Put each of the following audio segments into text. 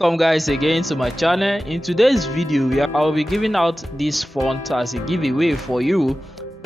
welcome guys again to my channel. In today's video i'll be giving out this font as a giveaway for you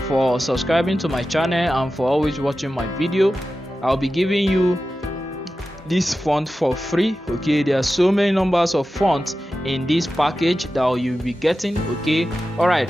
for subscribing to my channel and for always watching my video. I'll be giving you this font for free okay? There are so many numbers of fonts in this package that you'll be getting okay? All right.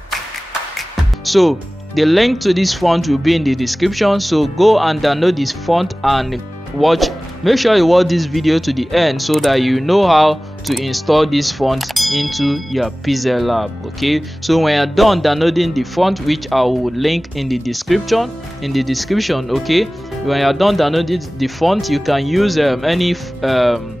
So the link to this font will be in the description so go and download this font and watch make sure you watch this video to the end so that you know how to install this font into your pixel lab okay? So when you're done downloading the font which i will link in the description in the description okay? When you're done downloading the font you can use um, any um,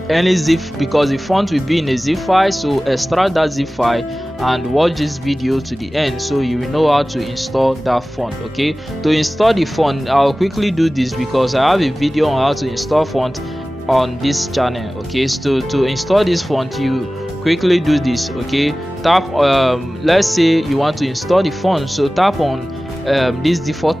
any zip because the font will be in a zip file so extract that zip file and watch this video to the end so you will know how to install that font okay? To install the font i'll quickly do this because i have a video on how to install font on this channel okay? So to install this font you quickly do this okay? Tap um let's say you want to install the font so tap on um, this default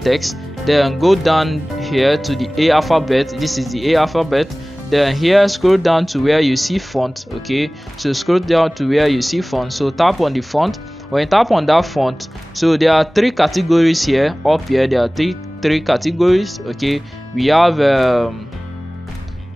text then go down here to the a alphabet. This is the a alphabet then here scroll down to where you see font okay? So scroll down to where you see font. So tap on the font. When you tap on that font so there are three categories here. Up here there are three three categories okay? We have um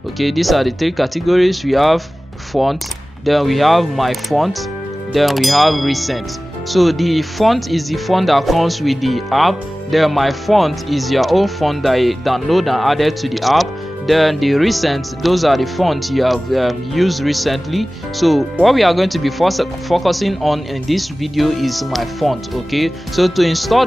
okay these are the three categories. We have font then we have my font then we have recent. So the font is the font that comes with the app. Then my font is your own font that you download and added to the app then the recent those are the fonts you have um, used recently. So what we are going to be focusing on in this video is my font okay? So to install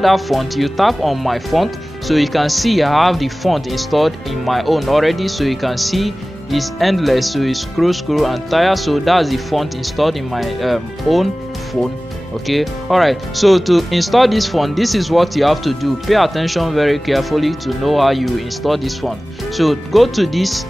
that font you tap on my font so you can see i have the font installed in my own already. So you can see it's endless so you scroll scroll and tire. So that's the font installed in my um, own phone okay? All right so to install this font this is what you have to do. Pay attention very carefully to know how you install this font so go to this.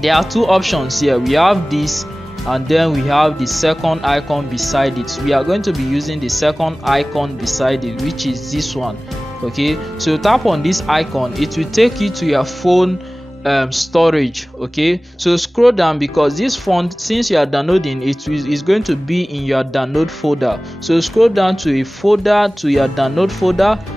There are two options here. We have this and then we have the second icon beside it. We are going to be using the second icon beside it which is this one. Okay? So tap on this icon. It will take you to your phone um, storage okay? So scroll down because this font since you are downloading it is going to be in your download folder. So scroll down to a folder to your download folder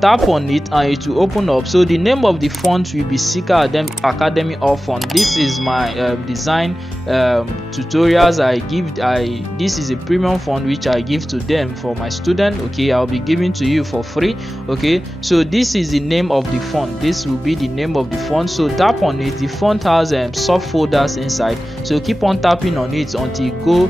tap on it and it will open up. So the name of the font will be Seeker Academy All Font. This is my uh, design um, tutorials I give I this is a premium font which I give to them for my student. Okay I'll be giving to you for free. Okay so this is the name of the font. This will be the name of the font. So tap on it. The font has um, subfolders inside. So keep on tapping on it until you go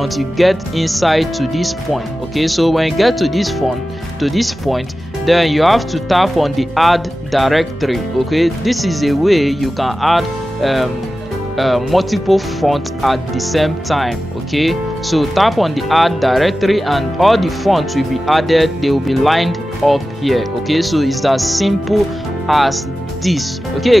until you get inside to this point. Okay so when you get to this font to this point then you have to tap on the add directory okay? This is a way you can add um, uh, multiple fonts at the same time okay? So tap on the add directory and all the fonts will be added they will be lined up here okay? So it's as simple as this okay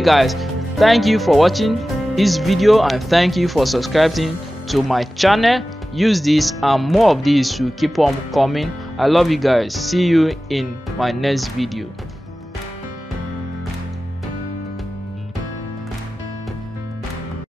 guys? Thank you for watching this video and thank you for subscribing to my channel. Use this and more of these will keep on coming i love you guys. See you in my next video